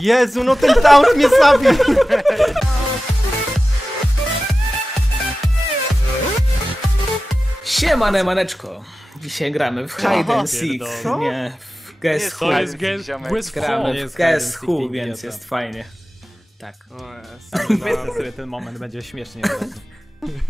Jezu, no ten taunt mnie zabił! Siemane maneczko. Dzisiaj gramy w Hide and Seek. pierdolę. Nie, w Guess Who. to jest Guess- Gramy Who. w Guess Who, więc jest fajnie. Tak. Wytnę sobie ten moment, będzie śmiesznie.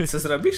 Co zrobisz?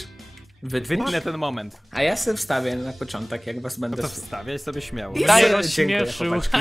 Wytnę ten moment. A ja sobie wstawię na początek, jak was No będę... to wstawiaj sobie śmiało. I Daję se- rozśmieszył. chłopaczki.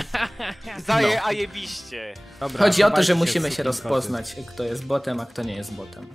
Zaje ajebiście. Dobra, Chodzi o to, że musimy się rozpoznać, kto jest botem, a kto nie jest botem.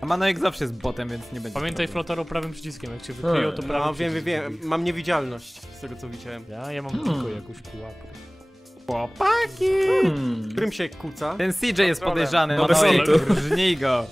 A Manojek zawsze jest botem, więc nie będzie Pamiętaj flotaro prawym przyciskiem, jak cię wykryją to prawym No wiem, wiem, wiem, mam niewidzialność z tego co widziałem. Ja, ja mam Hmm. tylko jakąś pułapkę. Chłopaki! Hmm. Którym się kuca? Ten CJ jest podejrzany, No kitu. rżnij go.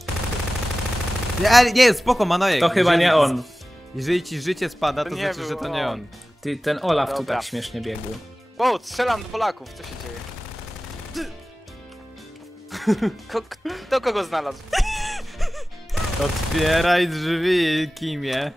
Nie, ale nie, spoko Manojek. To chyba nie on. Jeżeli ci życie spada, to, To nie znaczy, był że to nie on. on. Ty, ten Olaf tu Dobra. tak śmiesznie biegł. Wow, strzelam do Polaków, co się dzieje? Ko kto kogo znalazł? Otwieraj drzwi, Kimie.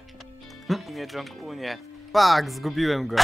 Imię Jong-unie. Fuck, zgubiłem go.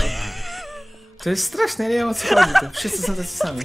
To jest straszne, ja nie wiem o co chodzi. To wszyscy są tacy sami.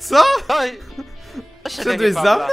Co? To się Szedłeś za Pawla.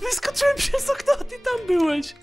Wyskoczyłem przez okno, a ty tam byłeś!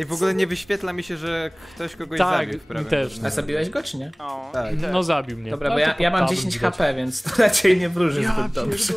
I w ogóle nie wyświetla mi się, że ktoś kogoś Tak, zabił prawym też. A zabiłeś go, czy nie? O, Tak. i te- No zabił mnie. Dobra, No bo ja, ja mam tam 10 widać. HP, więc to raczej nie wróży Ja zbyt dobrze.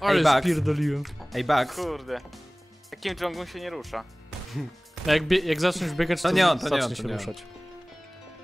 Ale Bugs. spierdoliłem. Ej, Bugs. Kurde. Takim Jong-un się nie rusza. No jak, jak zaczniesz biegać, to, To nie on, to nie on, to się nie on. ruszać.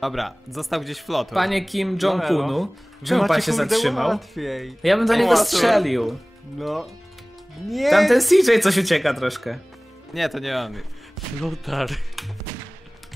Dobra, został gdzieś flotor. Panie Kim No, Jong-unu, czemu pan się zatrzymał? łatwiej. Ja bym do niego strzelił. No. Nie! Tamten CJ coś ucieka troszkę. Nie, to nie on. Flotar.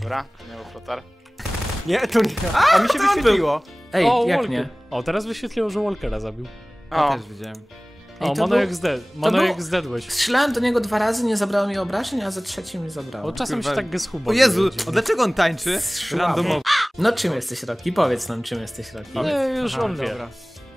Dobra, nie był flotar. Nie, to nie. A, mi się wyświetliło. Ej, o, jak Walker. nie? O, teraz wyświetliło, że Walkera zabił. Ja O, też widziałem. Ej, O, to Manojek był- zded. Manojek był- zdedłeś. Strzelałem do niego dwa razy, nie zabrało mi obrażeń, a za trzecim mi zabrało. O, czasem Kurwa. się tak geschuba. O Jezu, o, dlaczego on tańczy? Randomowo. No czym jesteś Rocky? Powiedz nam czym jesteś Rocky. Nie, już Aha, on wie. dobra.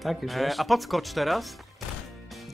Tak, już E, a podskocz teraz?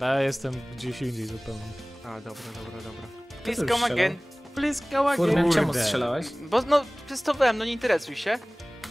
Ja jestem gdzieś indziej zupełnie. A, dobra, dobra, dobra. please come strzelał? again. Please go czemu Kurde. strzelałeś? Bo no, testowałem, no nie interesuj się.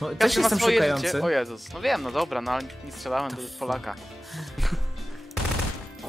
No, też Każdy ma jestem swoje szukający. życie. O Jezus, no wiem, no dobra, no ale nie strzelałem do Polaka.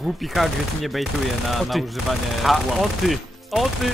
Głupi Hagrid mnie bejtuje na, O na ty. używanie A, O ty! O ty!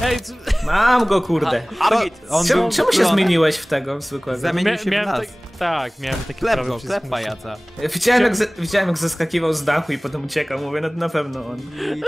Hej, co... Mam go kurde. Argit! On Czemu, był czemu się klon. zmieniłeś w tego zwykłego? Zamienił się w miałem nas. tak, tak, miałem taki Klep go, klep pajaca. Widziałem jak, ze, widziałem jak zeskakiwał z dachu i potem uciekał, mówię, no to na pewno on. I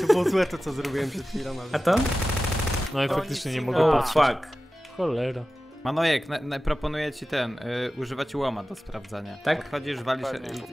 to było złe to, co zrobiłem przed chwilą, ale... A to? No i faktycznie nie mogę patrzeć. fuck. Cholera. Manojek, na, na, proponuję ci ten, y, używać łoma do sprawdzania. Tak? Podchodzisz, walisz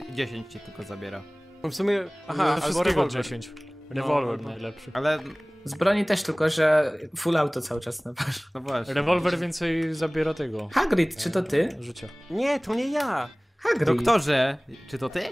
i 10 ci tylko zabiera. No W sumie... Aha, Aha, albo wszystkiego rewolwer. 10. Rewolwer no. najlepszy. Ale, Z broni też, tylko że full auto cały czas napasz. no właśnie. Rewolwer więcej zabiera tego. Hagrid, czy to ty? Życia. Nie, to nie ja! Hagrid. Doktorze, czy to ty?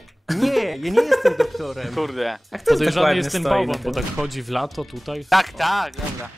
Nie, ja nie jestem doktorem. Kurde. Jak to tak Podejrzany jest ten bałwan, na bo tak chodzi w lato tutaj. Tak, tak, dobra.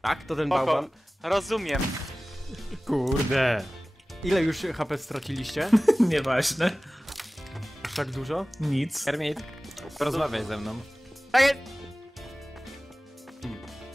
Tak, to ten Spoko. bałwan. Rozumiem. Kurde. Ile już HP straciliście? Nieważne. Aż tak dużo? Nic. Kermit, porozmawiaj ze mną. Tak jest.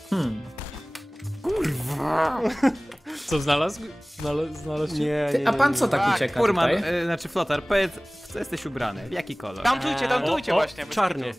Hmm. Co znalazł? Znalazł, znalazł? Nie, Ty, nie, a pan co tak Tak, ucieka Furman, tutaj? y, znaczy Flotar, powiedz, w co jesteś ubrany? W jaki kolor? Tamtujcie, tamtujcie O, o, właśnie. Czarny.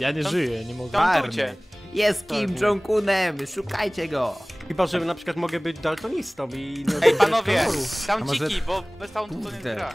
Ja nie Tam- żyję, nie mogę. Tamtujcie. Jest Kim. Jong-unem, szukajcie go! Chyba, że na przykład mogę być daltonistą i... nie Ej, panowie, tam może- ciki, bo bez tauntu to nie gra.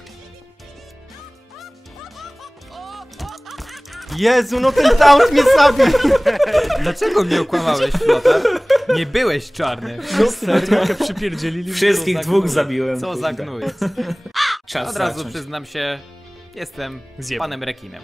Jezu, no ten taunt mnie zabił! Dlaczego mnie okłamałeś, Flotar? Nie byłeś czarny. Wszyscy trochę przypierdzielili. Wszystkich dwóch zabiłem. Co za gnój. Czas Od razu zacząć. przyznam się, jestem Zjebał. panem rekinem.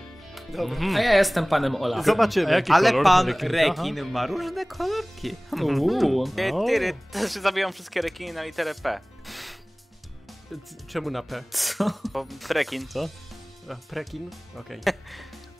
Mhm. A ja jestem panem Olafem. A Zobaczymy. jaki Ale kolor pan rekin? rekin ma różne kolorki. Uuu. Ty, O. tyry, też zabijam wszystkie rekiny na literę P. Czemu na P? Co? Bo rekin. A, Prekin? Okej.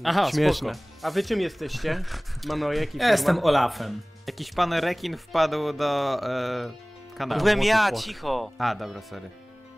Aha, Śmieszne. spoko. A wy czym jesteście? Manojek i Ja jestem? Olafem. Jakiś pan rekin wpadł do e, kanału. Byłem ja, fuck. cicho. A, dobra, sorry.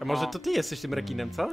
A może No. to ty jesteś tym rekinem, co?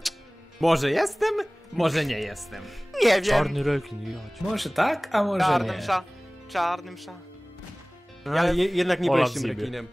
Może jestem? Może nie jestem. Nie wiem. Czarny rekin, jać. Może tak, a może Czarnym nie. sza. Czarnym sza. A, je, jednak nie Olaf byłeś tym rekinem.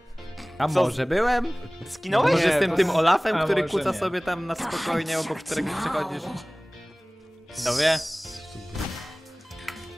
A Co? może byłem? Skinąłeś? Może Nie, jestem to- tym Olafem, a który może kuca nie. sobie tam na spokojnie, obok którego przechodzisz. To wie?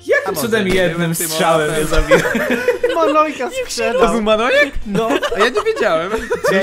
Jakim może cudem nie jednym tym strzałem mnie zabił? Manojka To był sprzedał. Manojek? No, A ja nie wiedziałem.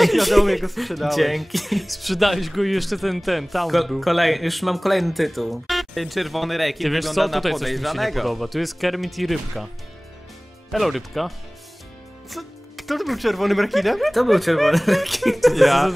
świadomie go sprzedałem. Dzięki. Sprzedałeś go i jeszcze ten, ten, tam Ko był. kolej, już mam kolejny tytuł. Ten czerwony rekin Ty wiesz wygląda co, tutaj na coś mi się nie podoba. Tu jest Kermit i rybka. Hello, rybka. Co? Kto to był czerwonym rekinem? To był czerwony rekin. Ja.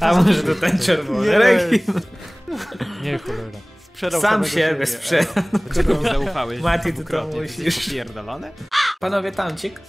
A może to ten czerwony Nie. rekin? Nie, cholera. Sprzedał Sam siebie sprzedał. Dlaczego mi zaufałeś? Mati, ty to musisz. Jesteś Pierdolony? Panowie tamcik.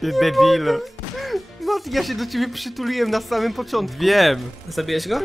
Ty debilu. Mati, ja się do ciebie przytuliłem na samym początku. Wiem. Zabiłeś go?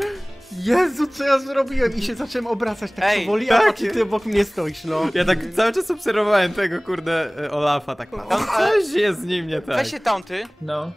Jezu, co ja zrobiłem? I się zacząłem obracać tak Ej, powoli, a tak. Mati, ty obok mnie stoisz, no. Ja tak cały czas obserwowałem tego kurde e, Olafa, tak no, coś jest z nim nie tak. Weź się taunty. No.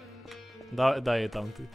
Da, daję tamty.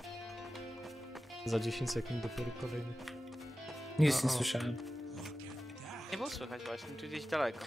Za 10 sekund dopiero kolejny. Nic nie słyszałem. Nie było słychać właśnie, czy gdzieś daleko.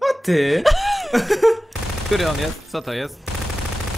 O ty! Który on jest? Co to jest?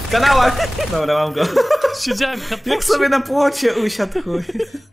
W kanałach! Dobra, mam go. Siedziałem na Jak płocie. sobie na płocie usiadł, chuj.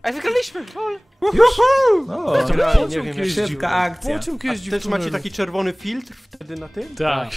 Ej, wygraliśmy, lol. O, Ja Pociąg nie wiem, jeździł. szybka akcja. Pociąg A jeździł też macie taki czerwony filtr wtedy na tym? Tak.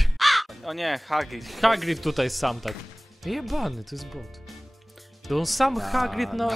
O nie, Hagrid. Hagrid tutaj sam tak. Jebany, to jest bot. To on sam Hagrid na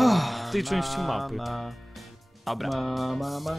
tej części mapy. Dobra. Mama, mama.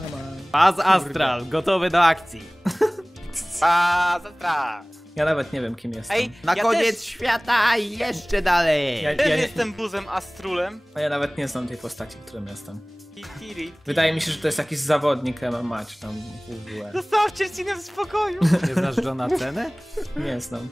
Baz Astral, gotowy do akcji. A, zatra. Ja nawet nie wiem kim jestem. Ej, Na ja koniec Też, świata i jeszcze dalej. Ja, też ja, jestem buzem Astrulem. a ja nawet nie znam tej postaci, którą jestem. Ti, tiri. Wydaje mi się, że to jest jakiś zawodnik MMA czy tam WWE. Zostawcie Cinę w spokoju. Nie znasz Johna Ceny? Nie znam.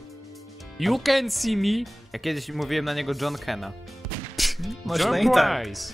You can see me. Ja kiedyś mówiłem na niego John Kena. Można John i tak. Price.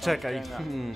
Czekaj. Hmm.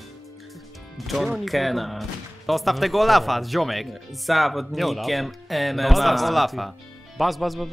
John Kena. Zostaw No tego. Olafa, ziomek. Zawodnikiem Zostaw MMA. Olafa. Baz, baz, baz.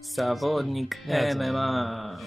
Zawodnik MMA.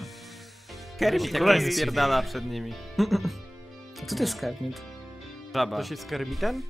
Kermit jak spierdala przed nimi. Co to jest Kermit? Żaba. To się z Kermitem?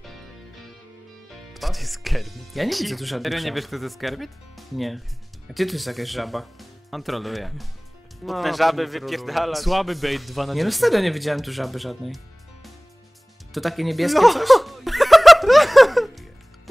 To jest Kermit. Ja nie widzę tu żadnych Serio nie wiesz kto to jest Kermit? Nie. A gdzie tu jest jakaś żaba? On troluje. No, Te żaby wypierdalać. Słaby bait 2 na Nie no 10. serio nie widziałem tu żaby żadnej. To takie niebieskie No. coś?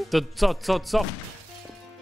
To co, co, co?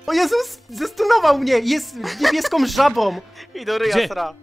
O Jezus, zestunował mnie! Jest niebieską żabą! I do ryja sra.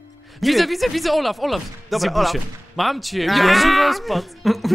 Widzę, widzę, widzę, Olaf, Olaf! Dobra, Zjebł Olaf. się. Mam cię, już rozpad.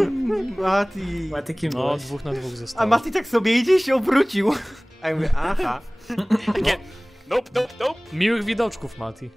Mati. A ty kim No, byłeś? dwóch na dwóch zostało. A Mati tak sobie idzie i się obrócił. A ja mówię, aha. Nie. Nope, nope, nope. Miłych widoczków, Mati.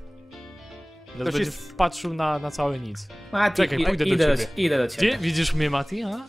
Teraz To będzie się- patrzył na, na całe nic. Mati, Czekaj, i- pójdę do idę, ciebie. idę do ciebie. Gdzie? Widzisz mnie, Mati? A?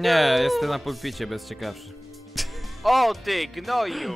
Nie, jestem na pulpicie, bez ciekawszy. O ty gnoju.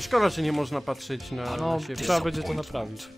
Szkoda, że nie można patrzeć na, No, na siebie. trzeba będzie to naprawić.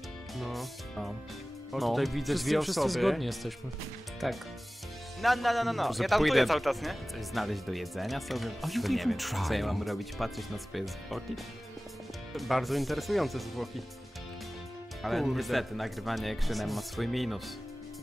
No. No. O, No, tutaj widzę wszyscy, dwie wszyscy osoby. zgodni jesteśmy. Tak. No, no, no, no, no. Może Ja tam pójdę- cały czas, nie? Coś znaleźć do jedzenia sobie? To nie wiem, co ja mam robić, patrzeć na swoje zwłoki? Bardzo interesujące zwłoki. Ale Kurde. niestety, nagrywanie ekrzynem ma swój minus.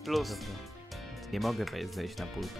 Plus. Nie mogę wejść, zejść na pulpit.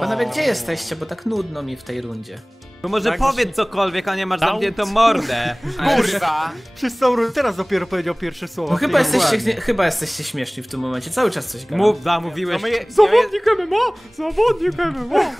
Panowie, gdzie jesteście? Bo tak nudno mi w tej rundzie. To może Tak, powiedz cokolwiek, a nie masz Doubt. zamkniętą mordę. Kurwa. Przez całą rundę teraz dopiero powiedział pierwsze słowa. No chyba jesteście, chyba jesteście śmieszni w tym momencie. Cały czas coś gadam. Mów, da, No mówiłeś. my je, Zawodnik MMA! Zawodnik MMA!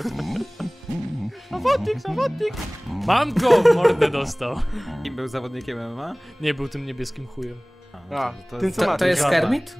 zawodnik, zawodnik. Mam go! w Mordę dostał. Kim był zawodnikiem MMA? Nie był tym niebieskim chujem. A, to, ten co To, to jest. Kermit?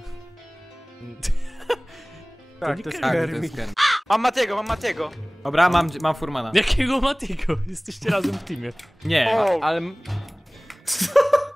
Tak, nie to jest Tak, to Kermit. jest. Mam Matiego, mam Matiego. Dobra, mam, mam Furmana. Jakiego Matiego? Jesteście razem w teamie. Nie, O, Ale...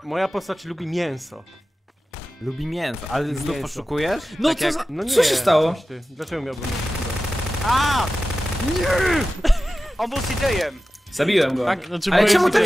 Moja postać lubi mięso. lubi mięso, ale znów Mięso. poszukujesz? No tak co jak... za... No nie, Co się stało? Dlaczego miałbym... A! On był CJ-em. Zabiłem go. Tak, Znaczy, Ale czemu tak-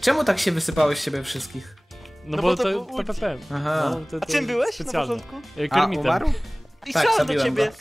Czemu tak się wysypałeś z siebie wszystkich? No, No bo bo to to był. PPP. Aha. No, to, A to czym byłeś na specjalne. początku? E, A, Kermitem. umarł? I Tak, strzelam do ciebie. go.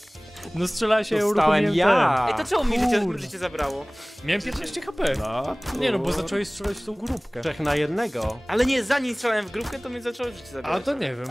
No strzela się, Dostałem uruchomiłem ja. Ej, to czemu mi życie, życie zabrało? Miałem 15 HP. No, Nie no, bo zacząłeś strzelać w tą grupkę. Trzech na jednego. Ale nie, zanim strzelałem w grupkę, to mnie zaczęło życie zabierać. A to nie wiem.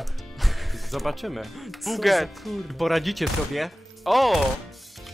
Zobaczymy. Kurde. Poradzicie sobie. O!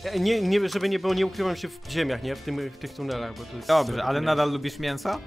E, Nie, nie, żeby nie było, nie ukrywam się w ziemiach, nie? W, tym, w tych tunelach, bo to jest... Dobrze, ale nadal lubisz mięso?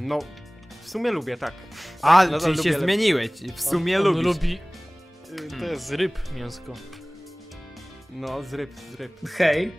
No, w sumie lubię, tak. A, nadal czyli lubię się lep- zmieniłeś. W sumie On lubisz. lubi... Y, To jest ryb mięsko. No, z ryb, z ryb. Hej,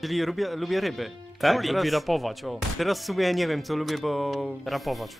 Czyli lubię, lubię ryby. tak? Teraz- Lubi rapować, o. Teraz w sumie nie wiem co lubię, bo Rapować.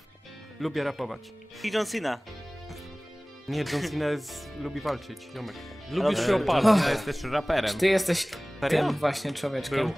lubię rapować. I John Cena. Nie, John Cena jest, lubi walczyć, ziomek. Lubisz Ale- się opalać. To jest też raperem. Czy ty jesteś Serio? tym właśnie człowieczkiem? Był.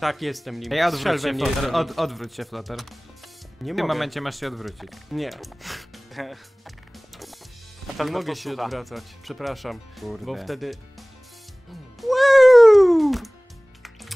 Tak, jestem nim. Ej, odwróć się, jestem Od, odwróć się, Flotar. W Nie tym mogę. momencie masz się odwrócić. Nie, Na nie pewno mogę się posłucha. odwracać. Przepraszam, Kurde. bo wtedy...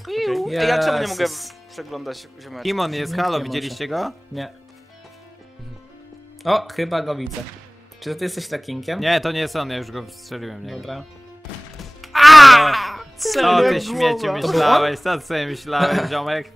Ej, ja czemu nie mogę Jezus. przeglądać ziomeczka? Timon jest, Nie halo, widzieliście go? Nie. O, chyba go widzę. Czy to ty jesteś takinkiem? Nie, to nie jest on, ja już go strzeliłem w niego. Dobra. Co ty śmieci myślałeś? Co ty sobie myślałeś, ziomek?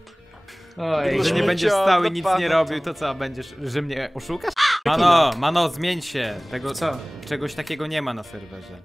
Oj, Że nie będziesz stał i do nic nie robił, to co, będziesz, że mnie oszukasz? Mano, mano, zmień się. Tego, co? Czegoś takiego nie ma na serwerze.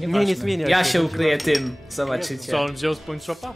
Nie, nie zmienia Ja się. ukryję tym, zobaczycie. Co, on wziął z Point Shopa?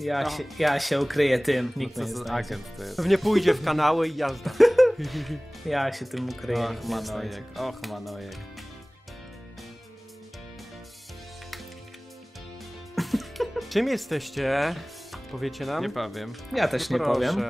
Ja, No. się, ja się ukryję tym, nikt No mnie co nie za znajdzie. agent to jest. Pewnie pójdzie w kanały i jazda. Ja się tym ukryję, Och, nikt mnie nie znajdzie. manojek, och, manojek. Czym jesteście? Powiecie nam? Nie powiem. Ja też nie Proszę. powiem.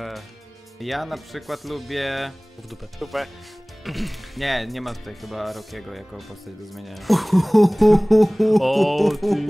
Ja na przykład lubię... W dupę. Super. Nie, nie ma tutaj chyba Rockiego jako postać do zmieniania. O, ty.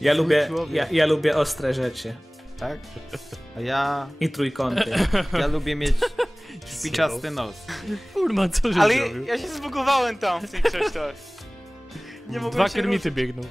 Ja lubię, ja, ja lubię ostre rzeczy. Tak? A ja... I trójkąty. Ja lubię mieć szpiczasty nos. Kurma, co żeś Ale zrobił? ja się zbugowałem tam w tej. Nie mogłem Dwa się kermity biegną.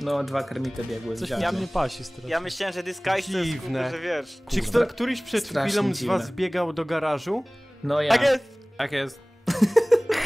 No, dwa kermity biegły. Coś widziałem. mi tu nie pasi strasznie. Ja myślałem, że Disguise to jest kurde, że wiesz. Czy kto, któryś przed Strasznie chwilą z dziwne. was biegał do garażu? No ja. Tak jest! Tak jest.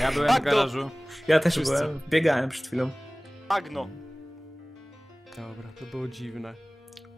Ja byłem w garażu. Ja też Wszyscy. byłem. Biegałem przed chwilą. Magno. Dobra, to było dziwne.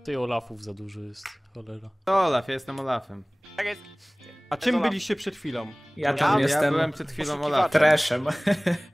Ty Olafów za dużo jest, cholera. To Olaf, ja jestem Olafem. Tak jest. A czym Olaf. byliście przed chwilą? Ja Ja- tam Ja jestem byłem przed chwilą. Olafem. treszem.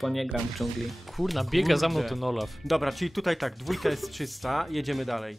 Bo nie gram w dżungli. Kurna, biega za mną Kurde. ten Olaf. Dobra, czyli tutaj tak, dwójka jest czysta, jedziemy dalej.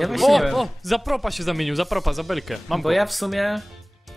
Ja. O, o, za propa się zamienił, za propa, za belkę. Mam Bo go. ja w sumie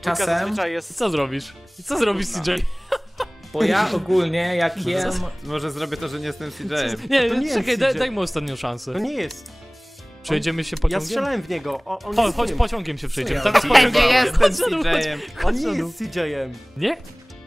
Czasem. zazwyczaj I jest... co zrobisz? I co zrobisz. CJ? bo ja ogólnie jak jem, Może zrobię to, że nie jestem CJ-em. Nie, To nie czekaj, jest daj, CJ. daj mu ostatnią szansę. To nie jest. Przejedziemy się Ja pociągiem? strzelałem w niego. O, on Chodź, jest chodź pociągiem się przejdziemy. ja Teraz Ja pociągiem. chodź. CJ-em. On nie jest CJ-em. Nie?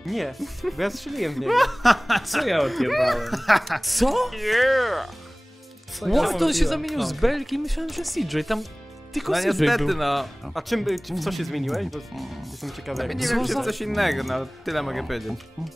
Nie, bo ja strzeliłem w niego. co ja odjebałem? Co? Yeah! Co ja What? To się zamienił z No. belki myślałem, że CJ. Tam tylko No CJ niestety, był. no. A czym, w co się zmieniłeś? Bo jestem ciekawy. jak- Nie Co wiem, czy za- coś innego, no. Tyle mogę powiedzieć.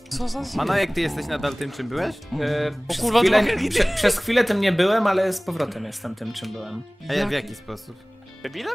Co za zje- Manojek, ty jesteś nadal tym, czym byłeś? E, przez, kurwa, chwilę, prze, przez chwilę tym nie byłem, ale z powrotem jestem tym, czym byłem. A ja w jaki sposób? Debilem?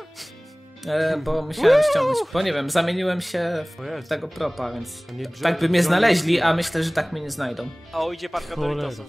E, bo musiałem ściągnąć, bo nie wiem, zamieniłem się w tego propa, więc nie tak by mnie znaleźli, a myślę, że tak mnie nie znajdą. A o, idzie paczka. Doritosów.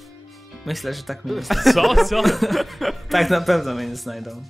Myślę, że tak mnie nie znajdą. Co? Co? Tak na pewno mnie nie znajdą.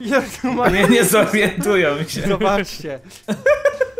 Jezu, ma... Mnie nie zorientują się. Zobaczcie.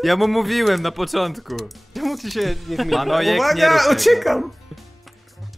Ja mu mówiłem na początku. Czemu ty się nie zmieniłeś? Nie Uwaga, tego. uciekam!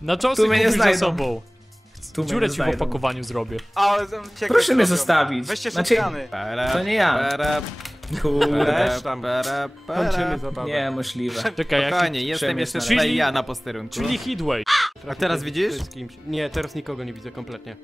Na czosy Tu mnie nie znajdą. sobą. Tu mnie Dziurę ci w znajdą. opakowaniu zrobię. Ciekawe Proszę mnie zostawić. Weźcie Znaczy-. Para, To nie ja. Para, Kurde. Tam. para, para. Kończymy zabawę. Nie, możliwe. Czekaj, jaki... Spokojnie, jestem Przemysł jeszcze na tutaj razie. ja na posterunku. Czyli Heatway. A teraz widzisz? Z kimś. Nie, teraz nikogo nie widzę kompletnie.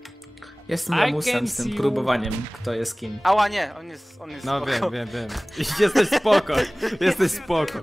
Jestem I lamusem can z tym you. próbowaniem, kto jest kim. Ała nie, on jest, on jest No spoko. wiem, wiem, wiem. Jesteś spoko, jesteś spoko.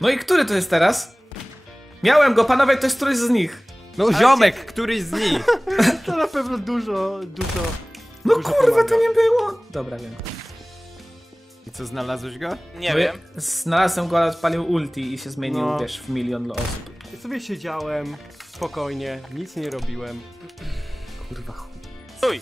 No i który to jest teraz? Miałem go, panowie, to jest któryś z nich. No ziomek, któryś z nich. To na pewno dużo, dużo... No Dużo kurwa, pomaga. to nie było. Dobra, wiem. I co, znalazłeś go? Nie Bo wiem. Znalazłem go, ale odpalił ulti i się zmienił, No. wiesz, w milion osób. Ja sobie siedziałem, spokojnie, nic nie robiłem. Kurwa chuj. Stój!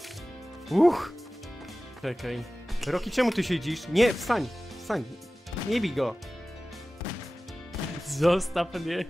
Uch. Czekaj. Roki, czemu ty siedzisz? Nie, wstań, wstań. Nie bij go. Zostaw mnie.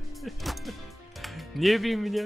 Nie bij mnie.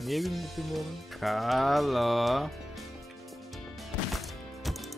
Nie bij mnie tym moment. Halo.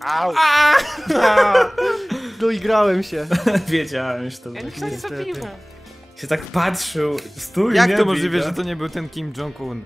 Au! Doigrałem się. Wiedziałem, że to Ja będzie. nic nie Niestety. zrobiłem. Się tak patrzył. Stój, Jak nie to bij możliwe, że to nie był ten Kim Jong-un?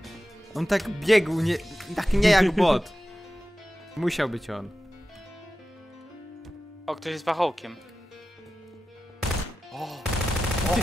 On tak biegł, nie, tak nie jak bot. Musiał być on. O, ktoś jest pachołkiem. Jak Ty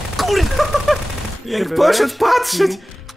poszedł byłeś? patrzeć!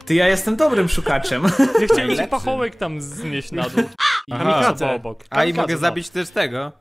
Ty, ja jestem dobrym szukaczem. Ja chciałem ci pachołek tam znieść na dół. I Aha. kamikadze obok. A i mogę zabić też tego.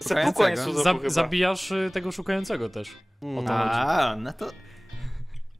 Sepukła nie Szukającego. są Za, chyba. zabijasz y, tego szukającego też. O to chodzi. A, no to...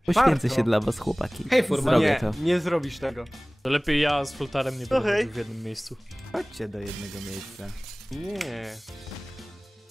Poświęcę się dla was, chłopaki. Hej, Furman. Nie, nie zrobisz tego. To lepiej ja z flotarem nie będę chodził w jednym miejscu. Chodźcie do jednego miejsca. Nie.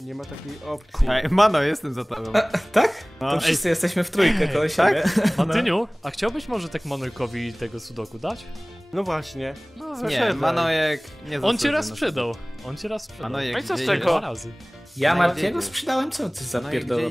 Nie ma takiej opcji. Ej, Mano, jestem za tobą. Tak? No. To wszyscy jesteśmy w trójkę koło siebie. Martyniu, a chciałbyś może tak Monojkowi tego sudoku dać? No właśnie. No, Nie, Zaszedłem. Manojek nie On cię raz sprzedał. On cię raz sprzedał. Manojek, No i co z tego? Dwa idziesz? razy. Ja No Martiego sprzedałem? Co ty za No pierdolę?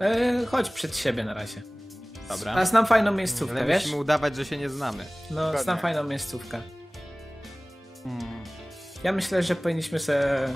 E, chodź przed siebie na razie. Dobra. A znam fajną miejscówkę, Ale wiesz? musimy udawać, że się nie znamy. No, Dokładnie. znam fajną miejscówkę. Mm. Ja myślę, że powinniśmy se...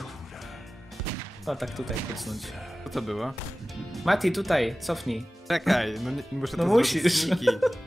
O, tak tutaj kucnąć. Co to było? Mati, tutaj, cofnij. Czekaj, no nie, muszę No to musisz.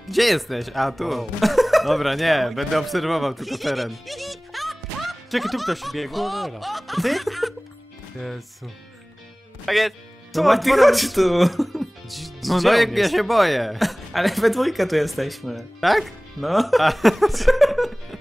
Gdzie jesteś? A, tu. Wow. Dobra, nie, będę obserwował tylko teren. Czekaj, tu ktoś biegł. Cholera. Jezu. Tak jest. No Co, Mati, chodź tu! No, no jak ja się boję. Ale we dwójkę tu jesteśmy. Tak? No.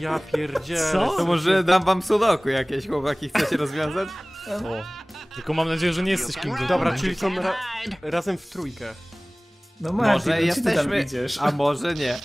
Ja pierdzielę. Co? To może dam wam sudoku jakieś, chłopaki, chcecie rozwiązać? O. Tylko mam nadzieję, że nie jesteś Kingdom. Dobra, czyli są ra razem w trójkę. No Może no, gdzie ty tam jesteśmy, idziesz? a może nie.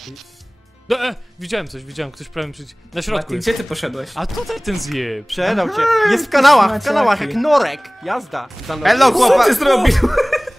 No, e, widziałem coś, widziałem, ktoś prawie przyjdzie. Na środku jest. gdzie ty poszedłeś? A tutaj ten zjeb. Przedał cię. Jest w kanałach, w kanałach, jak norek. Jazda. Za. Hello, Co chłopak! ty zrobił?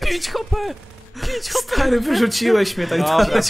5 HP! 5 HP! Stary, wyrzuciłeś mnie tak Dobra. dalej.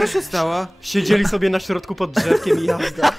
Co się stało? Siedzieli sobie na środku pod drzewkiem i jazda.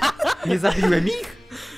Nie zabiłem ich?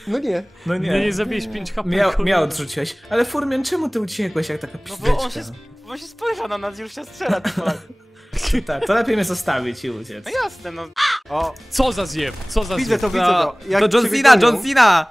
No nie. No Nie, nie zabiłeś 5 HP. Miał, miał odrzuciłeś. Ale Furmian, czemu ty uciekłeś jak taka No pizdeczka? bo on się, bo się spojrzał na nas i już się strzela. Tak, to lepiej mnie zostawić i uciec. No jasne, no. O, Co za zjeb? Co za widzę zjeb? to, widzę No, to. Jak to John Cena. John Cena!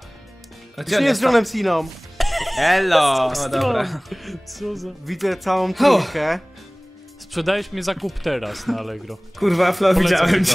A Czy nie jest Johnem Ceną? Hello! O, dobra. Co za... Widzę całą trójkę. Sprzedałeś mnie za kup teraz na Allegro. Kurwa, Flo, widziałem cię.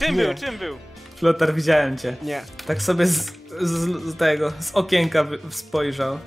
Czym był, czym był? Flotar, widziałem cię. Nie. Tak sobie z, z, z tego, z okienka spojrzał.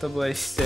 To byłeś ty.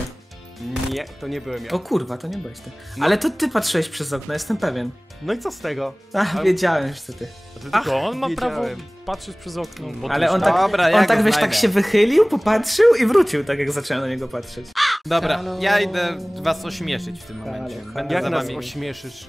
Nie, to nie byłem ja. O kurwa, to nie byłeś ty. Ale to ty patrzyłeś przez okno, jestem pewien. No i co z tego? Ach, A- wiedziałem, że to ty. Tylko on ma prawo patrzeć przez okno. bo to Ale jest- on tak, Dobra, ja on go tak wiesz, tak się wychylił, popatrzył i wrócił, tak jak zacząłem na niego patrzeć. Dobra, Halo? ja idę was ośmieszyć w tym momencie. Halo, Będę Jak za nas wami, ośmieszysz?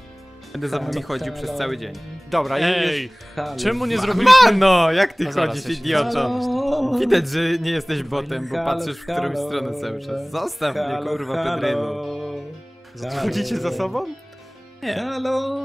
będę za wami chodził przez cały dzień. Dobra, Ej, Halo. czemu nie zrobiliśmy... No, jak ty zaraz, chodzisz, ja się- idioto? Halo? Widać, że nie jesteś botem, bo Halo, patrzysz w którąś halo. stronę cały czas. Zostaw mnie, Halo, kurwa, halo. pedrynu. Halo. Chodzicie za sobą? Nie, Halo.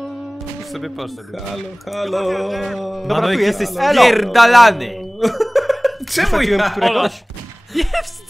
już sobie poszedł. Halo, halo. Dobra, tu jesteś Elo. spierdalany! Czemu ja? któregoś. Jest!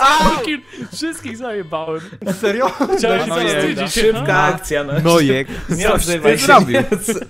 Kill! Wszystkich zajebałem. Serio? Chciałem się No zawstydzić. Szybka akcja, no. Nojek, Nie coś odzywaj ty się. zrobił.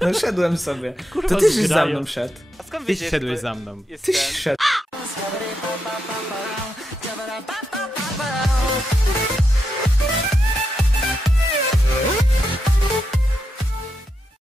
No szedłem sobie. Kurwa, To ty żeś za mną szedł. A skąd Tyś wiecie, szedłeś za mną. Szedł.